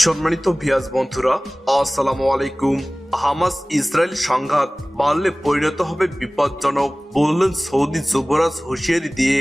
সম্মানিত ভিয়াজ বন্ধুরা, আসসালামু আলাইকুম। হামাস ইসরায়েল সংঘাত বাড়লে পরিণত হবে বিপজ্জনক, বললেন সৌদি যুবরাজ হুঁশিয়ারি দিয়ে।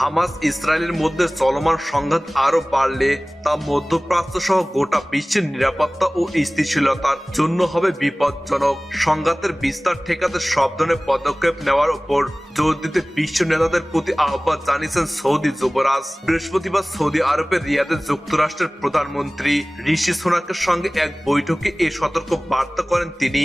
হামাস ইসরায়েলের মধ্যে চলমান সংঘাত আরও বাড়লে তা মধ্যপ্রাচ্য সহ গোটা বিশ্বের নিরাপত্তা ও স্থিতিশীলতার জন্য হবে বিপজ্জনক। সংঘাতের বিস্তার ঠেকাতে সব ধরনের পদক্ষেপ নেওয়ার উপর জোর দিতে বিশ্ব নেতাদের প্রতি আহ্বান জানিয়েছেন সৌদি যুবরাজ। বৃহস্পতিবার সৌদি আরবের রিয়াদে যুক্তরাষ্ট্রের প্রধানমন্ত্রী ঋষি সোনাকের সঙ্গে এক বৈঠকে এ সতর্ক বার্তা করেন তিনি।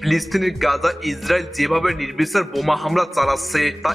ফিলিস্তিনের গাজা ইসরায়েল যেভাবে নির্বিচার বোমা হামলা চালাচ্ছে, তা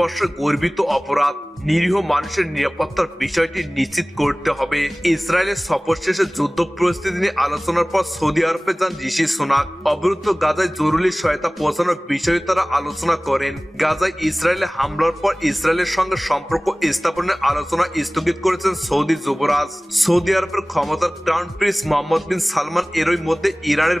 গর্বিত অপরাধ। নিরীহ মানুষের নিরাপত্তার বিষয়টি নিশ্চিত করতে হবে। ইসরায়েলের সফর শেষে যুদ্ধ পরিস্থিতি নিয়ে আলোচনার পর সৌদি আরবে যান ঋষি সোনাক। অবরুদ্ধ গাজায় জরুরি সহায়তা পৌঁছানোর বিষয়ে তারা আলোচনা করেন। গাজায় ইসরায়েলে হামলার পর ইসরায়েলের সঙ্গে সম্পর্ক স্থাপনের আলোচনা স্থগিত করেছেন সৌদি যুবরাজ। সৌদি আরবের ক্ষমতার crown prince Mohammed bin Salman এরই মধ্যে ইরানের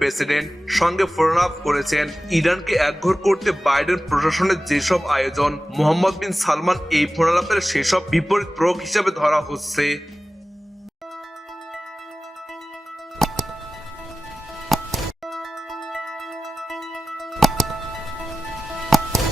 প্রেসিডেন্ট সঙ্গে ফোনাপ করেছেন। ইরানকে একঘর করতে বাইডেন প্রশাসনের যেসব আয়োজন, মোহাম্মদ বিন সালমান এই ফোনালাপের সেসব বিপরীত প্রয়োগ হিসাবে ধরা হচ্ছে।